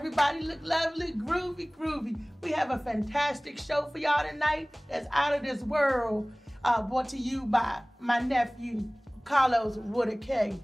Everybody look lovely, groovy, groovy. We have a fantastic show for y'all tonight that's out of this world. Uh, brought to you by my nephew, Carlos Woodard K.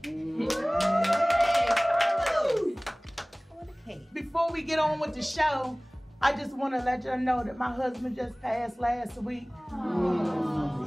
Before we get on with the show, I just want to let y'all know that my husband just passed last week.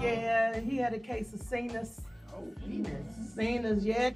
Yeah, he had a case of sinus. Oh, sinus, yeah.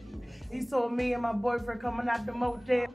He saw me and my boyfriend coming out the motel,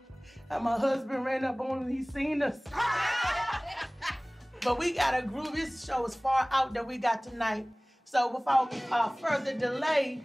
and my husband ran up on him. He seen us. but we got a groove. This show is far out that we got tonight. So without uh, further delay,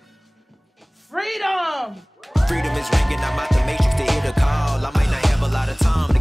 freedom. Freedom is ringing, I'm out the matrix to hear the call. I might not have a lot of time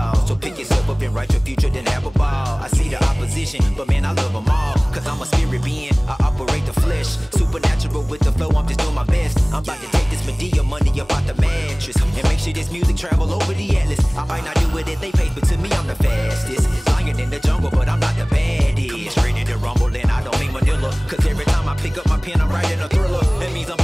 y'all. So pick yourself up and write your future, then have a ball. I see the opposition, but man, I love them all. Cause I'm a spirit being, I operate the flesh. Supernatural with the flow, I'm just doing my best. I'm about to take this Medea money up out the mattress. And make sure this music travel over the atlas. I might not do it at they pace, but to me, I'm the fastest. Lion in the jungle, but I'm not the baddest. Ready to rumble, and I don't mean Manila. Cause every time I pick up my pen, I'm writing a thriller. That means I'm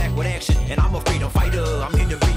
back with action, and I'm a freedom fighter. I'm here to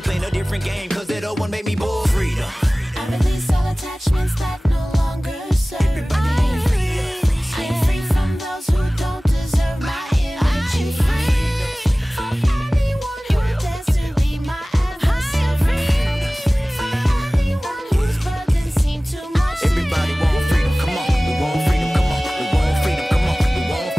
We playing a different game, cause that old one made me bored. Freedom.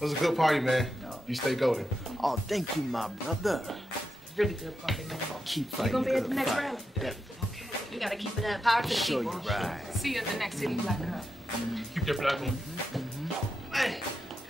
It was a good party, man. You stay golden. Oh, thank you, my brother. Really good party, man. Keep fighting. You fighting. gonna be at the next fight. rally? Okay. You gotta keep it up. Power to the Show you right. See you at the next city black cup. Mm-hmm. Keep that black on. Mm-hmm. Hey,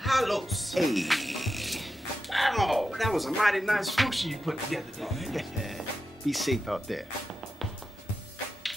Carlos. Hey. Wow, that was a mighty nice function you put together, though. Be safe out there.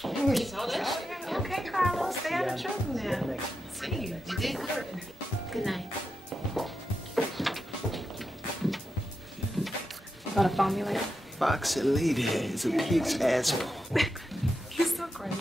Okay, Carlos, stay out of trouble now. See you. You did good. You gonna phone me later? Foxy lady is a pig's asshole. You're so crazy.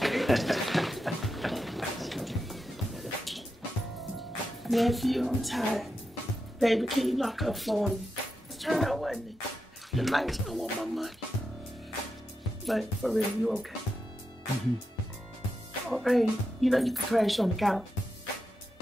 Nephew, I'm tired. Baby, can you lock up for me? Turn out, wasn't it? The nights I want my money. But for real, you okay? Mm-hmm. All right. You know you can crash on the couch.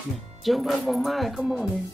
Yeah. Jump up on mine. Come on in.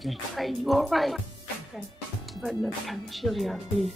Okay. Hey, you all right? Okay. But nothing kind of chilly out there.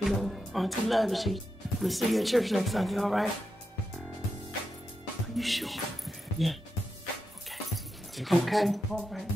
You know, Auntie loves you. We'll see you at church next Sunday, all right? Are you sure? Yeah. Okay. Okay. All right.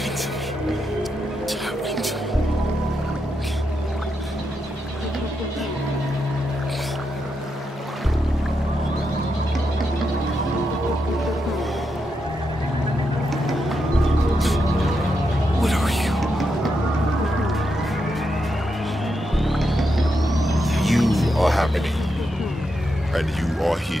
And you are here.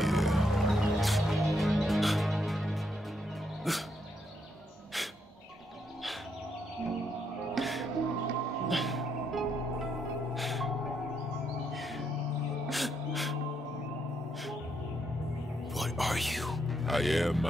What are you? I am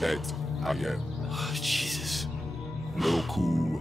that I am. Oh, Jesus. Loku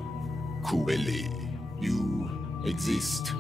Kueli. You exist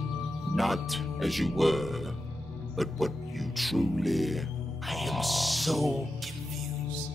not as you were, but what you truly I am so confused.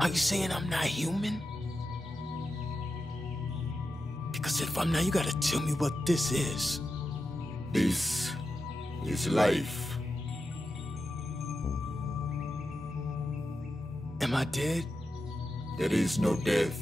Are you saying I'm not human? Because if I'm not, you gotta tell me what this is. This is life. Am I dead? There is no death.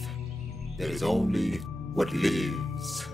There is only what lives.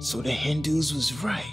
So the Hindus was right.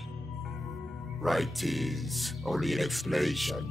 Right is only an explanation.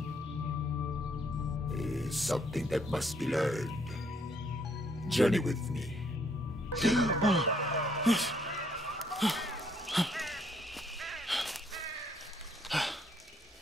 It is something that must be learned. Journey with me.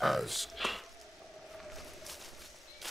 Ask.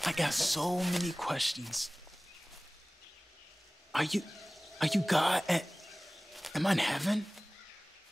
I got so many questions. Are you, are you God? Am I in heaven?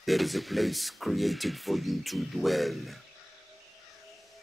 There is a place created for you to dwell.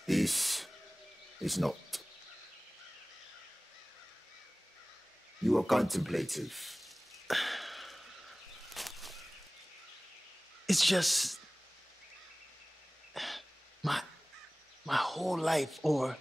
This is not. You are contemplative. It's just my my whole life, or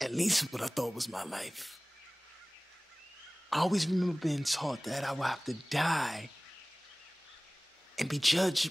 at least what I thought was my life. I always remember being taught that I would have to die and be judged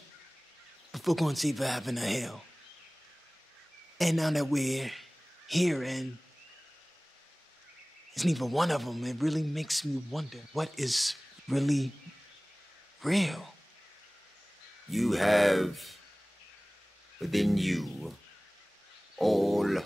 before going to either heaven or hell. And now that we're here and it's neither one of them, it really makes me wonder what is really real. You have within you all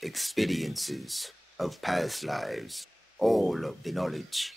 experiences of past lives, all of the knowledge,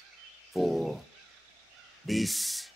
for this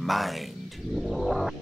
mind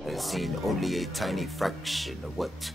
has seen only a tiny fraction of what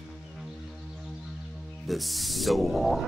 the soul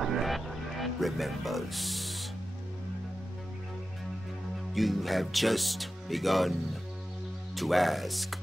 remembers. You have just begun to ask.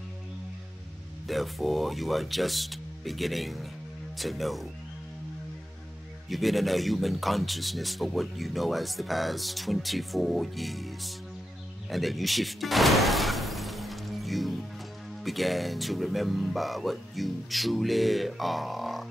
Therefore, you are just beginning to know. You've been in a human consciousness for what you know as the past 24 years. And then you shifted. Began to remember what you truly are.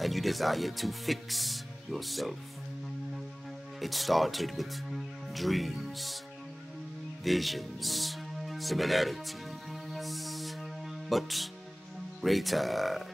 And you desired to fix yourself. It started with dreams, visions, similarities. But greater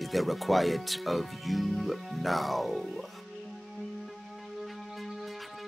is the required of you now.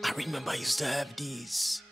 I remember I used to have these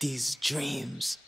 these dreams.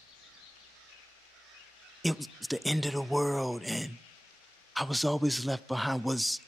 It was the end of the world and I was always left behind was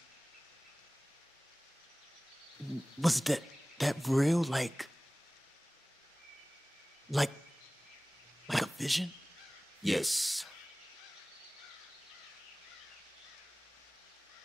was that that real like like like a vision? Yes,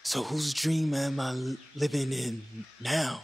So whose dream am I living in now?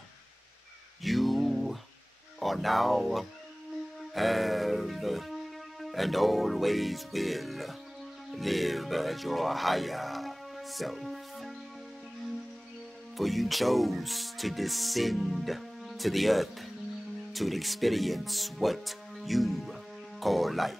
you are now, have, and always will live as your higher self. For you chose to descend to the earth to experience what you call life.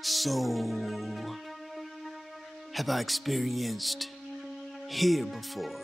So have I experienced here before?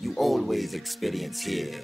You always experience here,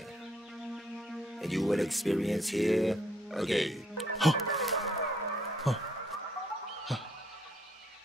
and you will experience here again.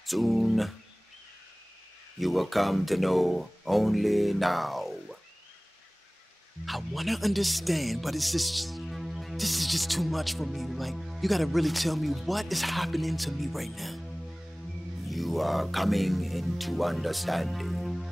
Soon, you will come to know only now. I wanna understand, but it's just this is just too much for me. Like, you gotta really tell me what is happening to me right now. You are coming into understanding.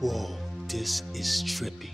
Whoa, this is trippy.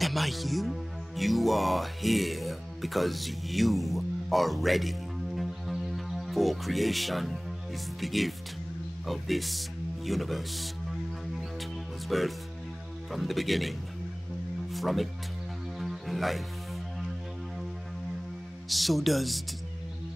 Am I you? You are here because you are ready. For creation is the gift of this universe. It was birth from the beginning. From it, life. So does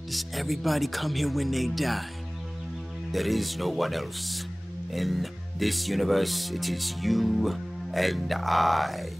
does everybody come here when they die? There is no one else. In this universe, it is you and I.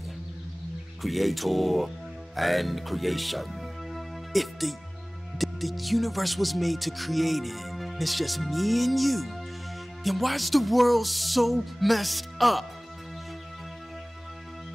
Creator and creation. If the, the the universe was made to create it, and it's just me and you, then why is the world so messed up?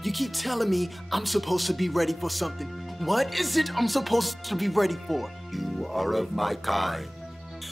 You keep telling me I'm supposed to be ready for something. What is it I'm supposed to be ready for? You are of my kind.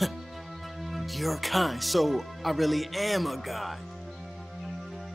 You're kind, so I really am a god.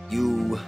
You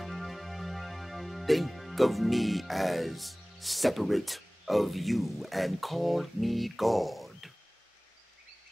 think of me as separate of you and called me God.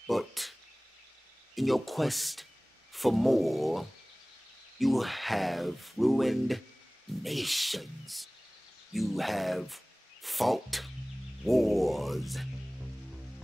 But in your quest for more, you have ruined nations. You have fought wars.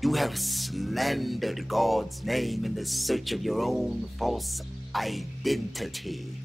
You have slandered God's name in the search of your own false identity.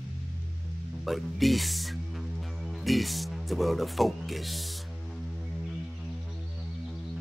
But this, this is the world of focus.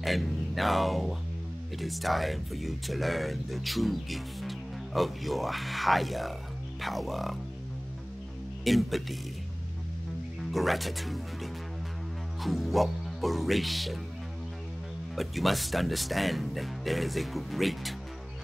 And now it is time for you to learn the true gift of your higher power. Empathy, gratitude, cooperation. But you must understand that there is a great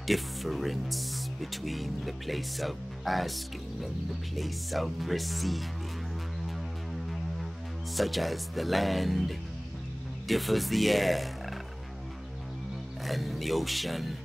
difference between the place of asking and the place of receiving. Such as the land differs the air, and the ocean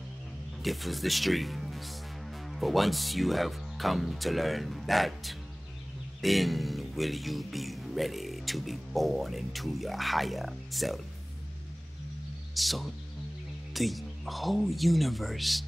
differs the streams. For once you have come to learn that, then will you be ready to be born into your higher self. So, the whole universe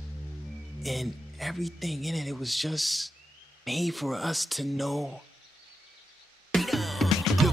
and everything in it, it was just made for us to know.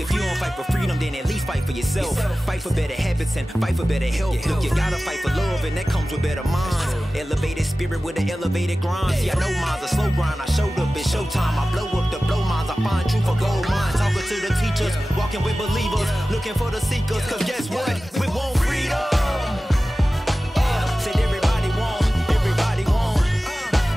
If you don't fight for freedom, then at least fight for yourself. Fight for better habits and fight for better health. Look, you gotta fight for love, and that comes with better minds. Elevated spirit with an elevated grind. See, I know mine's a slow grind. I showed up, it's showtime. I blow up the blow mines. I find truth for gold mines. Talking to the teachers, walking with believers, looking for the seekers. Cause guess what?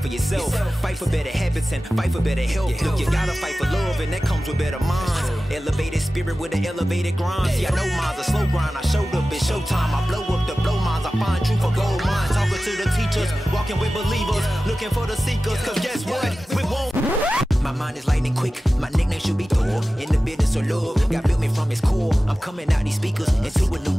For yourself. Fight for better habits and fight for better health. Look, you gotta fight for love, and that comes with better minds. Elevated spirit with an elevated grind. See, I know mine's a slow grind. I showed up, it's showtime. I blow up the blow minds. I find truth for gold mines. Talking to the teachers, walking with believers, looking for the seekers. Cause guess what? We won't. My mind is lightning quick. My nickname should be Thor. In the business of love, God built me from his core. I'm coming out these speakers into a new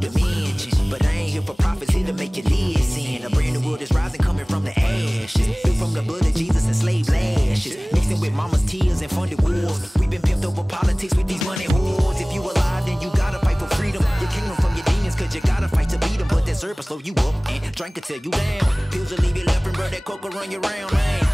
dimension. But I ain't here for profits, here to make you listen. A brand new world is rising, coming from the ashes. Built from the blood of Jesus and slave lashes. Mixing with mama's tears and funded wars. We've been pimped over politics with these money whores. If you alive, then you gotta fight for freedom. Your kingdom from your demons, cause you gotta fight to beat them. But that syrup slow you up and drink tear you down. Pills will leave you and bro, that coke will run you round, man.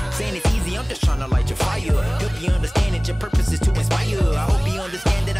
I'm just trying to light your fire. Help you understand that your purpose is to inspire. I hope you understand that